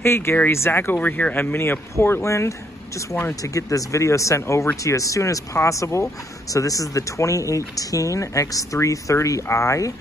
Hey Gary, Zack over here at Mini of Portland. Just wanted to get this video sent over to you as soon as possible. So this is the 2018 X330i.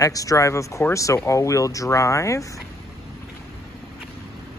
X-Drive, of course, so all-wheel drive.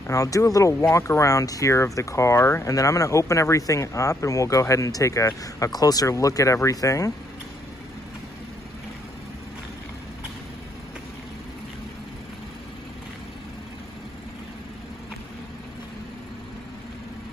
And I'll do a little walk around here of the car, and then I'm gonna open everything up and we'll go ahead and take a, a closer look at everything.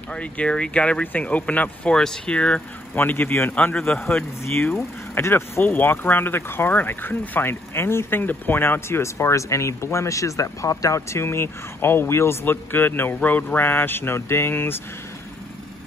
Alrighty, Gary, got everything open up for us here. Want to give you an under the hood view. I did a full walk around of the car and I couldn't find anything to point out to you as far as any blemishes that popped out to me. All wheels look good, no road rash, no dings.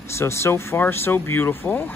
So, so far, so beautiful.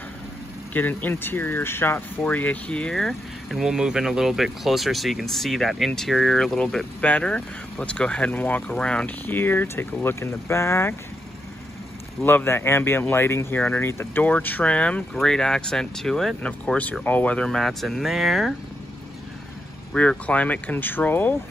Get an interior shot for you here and we'll move in a little bit closer so you can see that interior a little bit better. Let's go ahead and walk around here, take a look in the back. Love that ambient lighting here underneath the door trim. Great accent to it. And of course your all-weather mats in there. Rear climate control.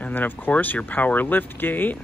And then of course your power lift gate.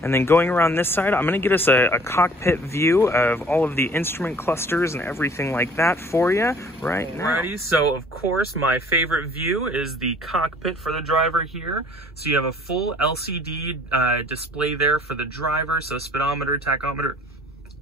And then going around this side, I'm gonna get us a, a, cockpit view of all of the instrument clusters and everything like that for you right now. Alrighty, so of course my favorite view is the cockpit for the driver here. So you have a full LCD uh, display there for the driver, so speedometer, tachometer,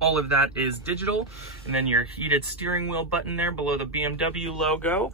all of that is digital. And then your heated steering wheel button there below the BMW logo.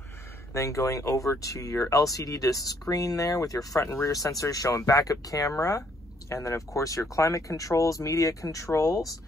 Then going over to your LCD disc screen there with your front and rear sensors showing backup camera and then of course your climate controls, media controls.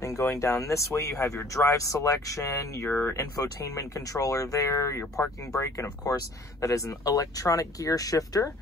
Then going down this way, you have your drive selection, your infotainment controller there, your parking brake, and of course that is an electronic gear shifter.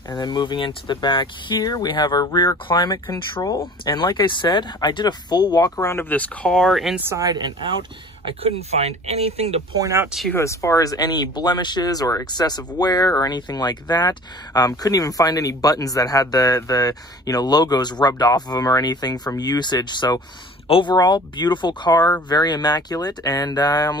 And then moving into the back here, we have our rear climate control. And like I said, I did a full walk around of this car inside and out. I couldn't find anything to point out to you as far as any blemishes or excessive wear or anything like that. Um, couldn't even find any buttons that had the, the, you know, logos rubbed off of them or anything from usage. So overall, beautiful car, very immaculate, and uh, I'm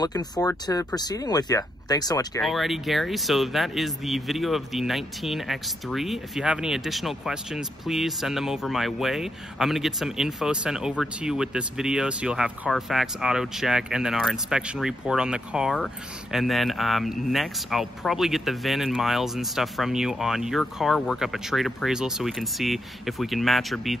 looking forward to proceeding with you. Thanks so much, Gary. Alrighty, Gary. So that is the video of the 19X3. If you have any additional questions, please send them over my way. I'm going to get some info sent over to you with this video. So you'll have Carfax, AutoCheck, and then our inspection report on the car. And then um, next, I'll probably get the VIN and miles and stuff from you on your car, work up a trade appraisal so we can see if we can match or beat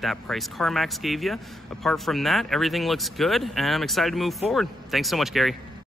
that price CarMax gave you. Apart from that, everything looks good and I'm excited to move forward. Thanks so much, Gary.